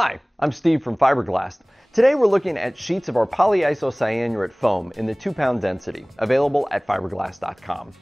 Hi, I'm Steve from Fibre Glast. Today we're looking at sheets of our polyisocyanurate foam in the 2 pound density, available at fibreglast.com.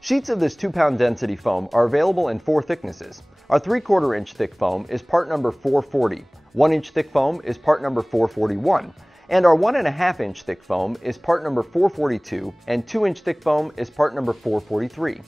Sheets of this 2 pound density foam are available in four thicknesses. Our 3 quarter inch thick foam is part number 440, 1 inch thick foam is part number 441, and our 1.5 inch thick foam is part number 442, and 2 inch thick foam is part number 443.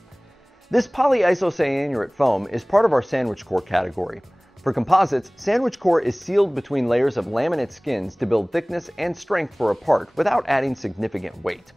This polyisocyanurate foam is part of our sandwich core category. For composites, sandwich core is sealed between layers of laminate skins to build thickness and strength for a part without adding significant weight.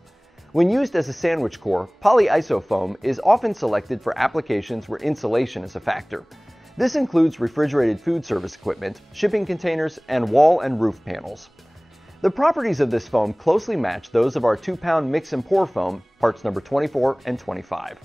When used as a sandwich core, polyisofoam is often selected for applications where insulation is a factor. This includes refrigerated food service equipment, shipping containers, and wall and roof panels. The properties of this foam closely match those of our 2-pound mix and pour foam, parts number 24 and 25.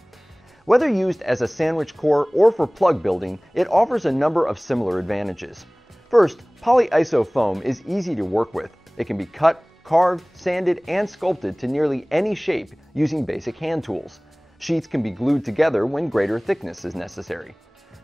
Whether used as a sandwich core or for plug building, it offers a number of similar advantages. First, polyiso foam is easy to work with. It can be cut, carved, sanded, and sculpted to nearly any shape using basic hand tools. Sheets can be glued together when greater thickness is necessary.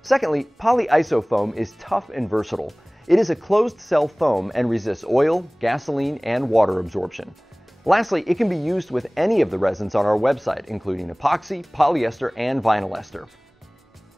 Secondly, polyiso foam is tough and versatile. It is a closed cell foam and resists oil, gasoline, and water absorption. Lastly, it can be used with any of the resins on our website, including epoxy, polyester, and vinyl ester.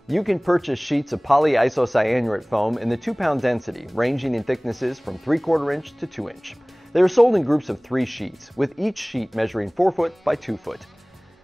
You can purchase sheets of polyisocyanurate foam in the 2 pound density, ranging in thicknesses from 3 quarter inch to 2 inch. They are sold in groups of 3 sheets, with each sheet measuring 4 foot by 2 foot.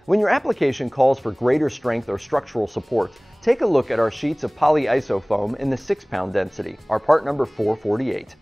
When your application calls for greater strength or structural support, take a look at our sheets of polyiso foam in the 6 pound density, our part number 448.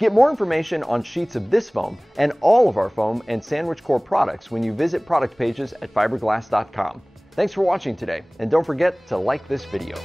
Get more information on sheets of this foam and all of our foam and sandwich core products when you visit product pages at fibreglast.com. Thanks for watching today, and don't forget to like this video.